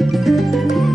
Música